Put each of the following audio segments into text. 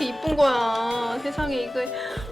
이렇게 이쁜 거야? 세상에 이거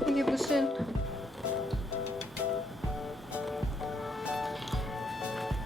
이게 무슨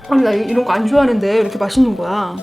아니 나 이런 거 안 좋아하는데 왜 이렇게 맛있는 거야?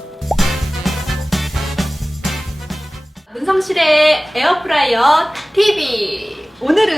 문성실의 에어프라이어 TV 오늘은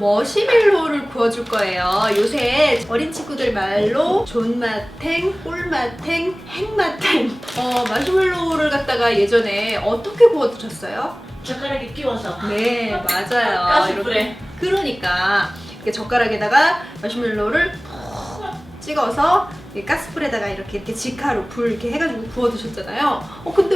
머시멜로우를 구워줄 거예요. 요새 어린 친구들 말로 존맛탱, 꿀맛탱, 핵맛탱 어, 마시멜로우를 갖다가 예전에 어떻게 구워 드셨어요? 젓가락에 끼워서 네 맞아요. 가스 불에. 이렇게. 그러니까 이렇게 젓가락에다가 마시멜로우를 푹 찍어서 이 가스불에다가 이렇게 이렇게 직화로 불 이렇게 해가지고 구워 드셨잖아요. 어 근데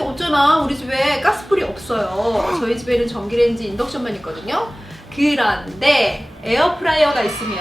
어쩌나 우리 집에 가스불이 없어요. 저희 집에는 전기레인지 인덕션만 있거든요. 그런데 에어프라이어가 있으면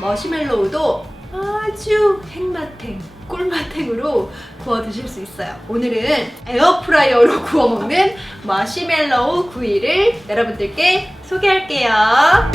머시멜로우도 아주 핵맛탱, 꿀맛탱으로 구워 드실 수 있어요. 오늘은 에어프라이어로 구워 먹는 머시멜로우 구이를 여러분들께 소개할게요.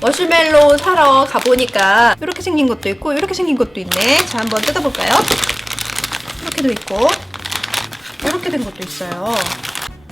머시멜로우 사러 가보니까 이렇게 생긴 것도 있고 이렇게 생긴 것도 있네. 자, 한번 뜯어볼까요? 이렇게도 있고 이렇게 된 것도 있어요.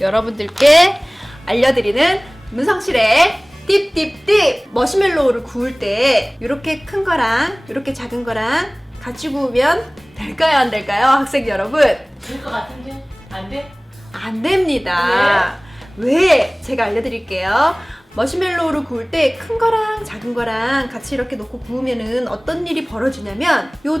여러분들께 알려드리는 문성실의 띠띠띠 머시멜로우를 구울 때 이렇게 큰 거랑 이렇게 작은 거랑 같이 구우면 될까요 안 될까요 학생 여러분? 될 것 같은데 안 돼? 안 됩니다. 왜? 제가 알려드릴게요. 머시멜로우를 구울 때 큰 거랑 작은 거랑 같이 이렇게 놓고 구우면은 어떤 일이 벌어지냐면 요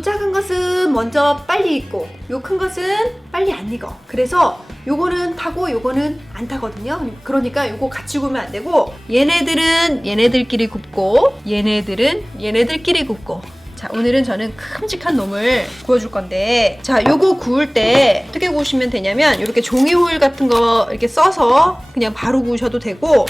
작은 것은 먼저 빨리 익고 요 큰 것은 빨리 안 익어. 그래서 요거는 타고 요거는 안 타거든요. 그러니까 요거 같이 구우면 안 되고 얘네들은 얘네들끼리 굽고 얘네들은 얘네들끼리 굽고 자, 오늘은 저는 큼직한 놈을 구워줄 건데, 자, 요거 구울 때 어떻게 구우시면 되냐면, 이렇게 종이 호일 같은 거 이렇게 써서 그냥 바로 구우셔도 되고,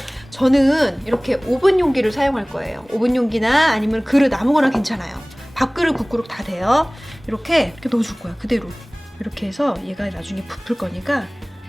저는 이렇게 오븐 용기를 사용할 거예요. 오븐 용기나 아니면 그릇 아무거나 괜찮아요. 밥그릇, 국그릇 다 돼요. 이렇게, 이렇게 넣어줄 거야, 그대로. 이렇게 해서 얘가 나중에 부풀 거니까,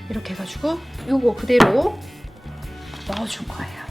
이렇게 해가지고, 요거 그대로 넣어줄 거예요.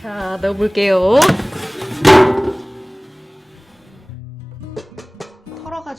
자, 넣어볼게요.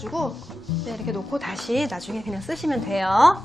털어가지고 네, 이렇게 놓고 다시 나중에 그냥 쓰시면 돼요.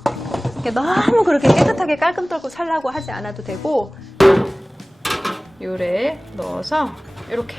이렇게 너무 그렇게 깨끗하게 깔끔 떨고 살라고 하지 않아도 되고 요래 넣어서 이렇게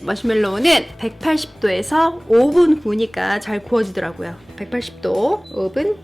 마시멜로우는 180도에서 5분 구우니까 잘 구워지더라고요. 180도 5분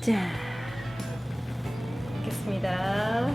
짠 넣겠습니다.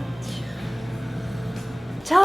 자,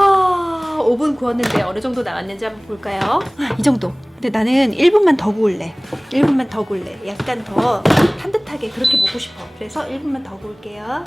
5분 구웠는데 어느 정도 나왔는지 한번 볼까요? 아, 이 정도. 근데 나는 1분만 더 구울래. 1분만 더 구울래. 약간 더 탄듯하게 그렇게 먹고 싶어. 그래서 1분만 더 구울게요.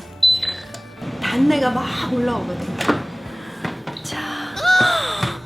단내가 막 올라오거든. 자.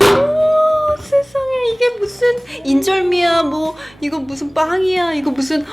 오, 세상에 이게 무슨 인절미야 뭐 이거 무슨 빵이야 이거 무슨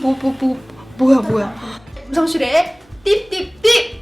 뭐뭐 뭐 뭐야 뭐야 음성실에 띠띠띠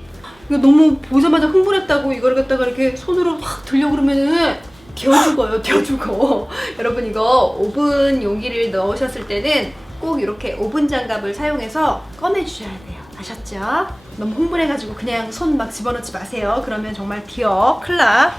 이거 너무 보자마자 흥분했다고 이걸 갖다가 이렇게 손으로 확 들려 그러면은 데워 죽어요, 데워 죽어. 여러분 이거 오븐 용기를 넣으셨을 때는 꼭 이렇게 오븐 장갑을 사용해서 꺼내 주셔야 돼요. 아셨죠? 너무 흥분해가지고 그냥 손 막 집어넣지 마세요. 그러면 정말 디어, 클라.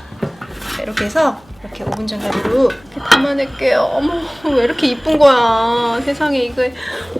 이렇게 해서 이렇게 오븐 장갑으로 이렇게 담아낼게요. 어머, 왜 이렇게 이쁜 거야? 세상에 이거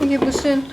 이게 무슨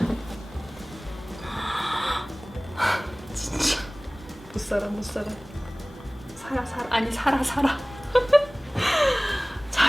진짜 못 살아 못 살아 살아 살아 아니 살아 살아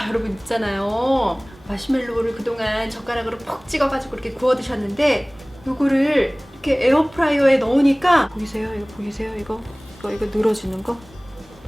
자 여러분 있잖아요. 마시멜로우를 그동안 젓가락으로 퍽 찍어가지고 이렇게 구워 드셨는데 요거를 이렇게 에어프라이어에 넣으니까 보이세요? 이거 보이세요? 이거? 이거 이거 늘어지는 거?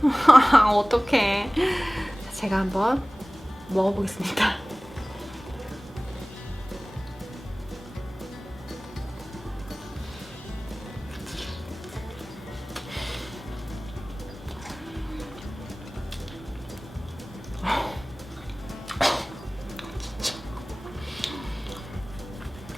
어떡해. 자, 제가 한번 먹어보겠습니다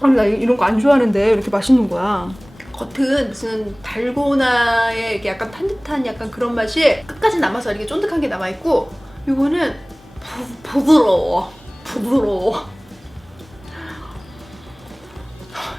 아니 나 이런 거 안 좋아하는데 왜 이렇게 맛있는 거야? 겉은 무슨 달고나의 이렇게 약간 탄듯한 약간 그런 맛이 끝까지 남아서 이렇게 쫀득한 게 남아 있고 이거는 부, 부드러워 부드러워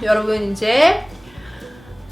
여러분 이제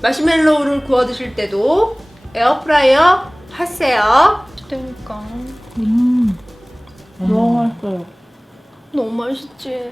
마시멜로우를 구워 드실 때도 에어프라이어 하세요. 그러니까 음 너무 맛있어요 너무 맛있지.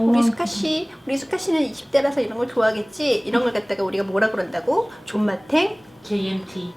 우리 수카 씨, 우리 수카 씨는 20대라서 이런 걸 좋아하겠지. 이런 걸 갖다가 우리가 뭐라 그런다고? 존맛탱, JMT.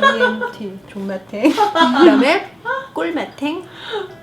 JMT, 존맛탱. 그다음에 꿀맛탱,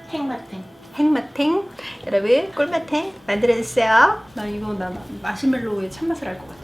행마탱. 행맛탱. 여러분 꿀맛탱 만들어주세요. 나 이거 나 마시멜로우의 참맛을 알 것 같아.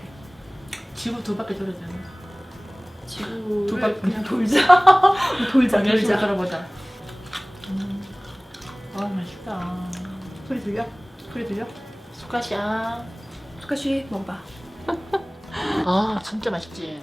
지구 두 바퀴 되는 지구 두 바퀴 그냥 돌자. 돌자, 돌자. 돌아보자. 음. 아 맛있다. 소리 들려? 소리 들려? 수카샤. 수카 씨 먹어봐. 아 진짜 맛있지.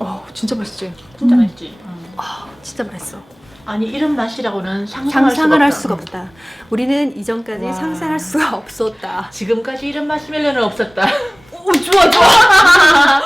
어, 진짜 맛있지. 진짜 맛있지. 음. 아, 진짜 맛있어. 아니 이런 맛이라고는 상상할, 상상을 할 수가 수가 없다. 우리는 이전까지 와. 상상할 수가 없었다. 지금까지 이런 마시멜로는 없었다. 오, 좋아, 좋아.